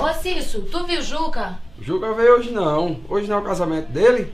Ô Cício, tu viu Juca? Juca veio hoje não. Hoje não é o casamento dele.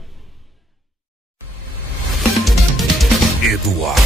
Eduarda.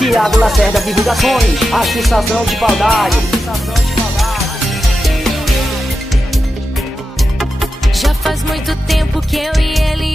Tiago Lacerda Divulgações, a sensação de maldade. Já faz muito tempo que eu e ele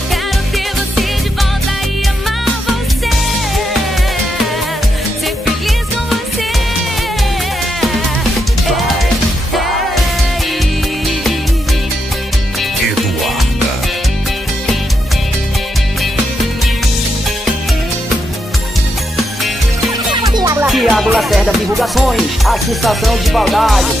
Tiago Lacerda Divulgações, a sensação de maldade.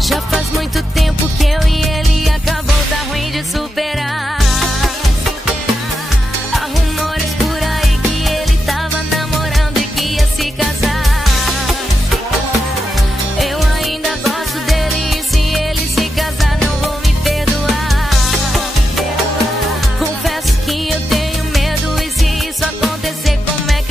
Já faz muito tempo que eu ia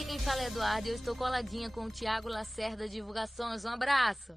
Aqui quem fala é Eduardo e eu estou coladinha com o Tiago Lacerda Divulgações. Um abraço!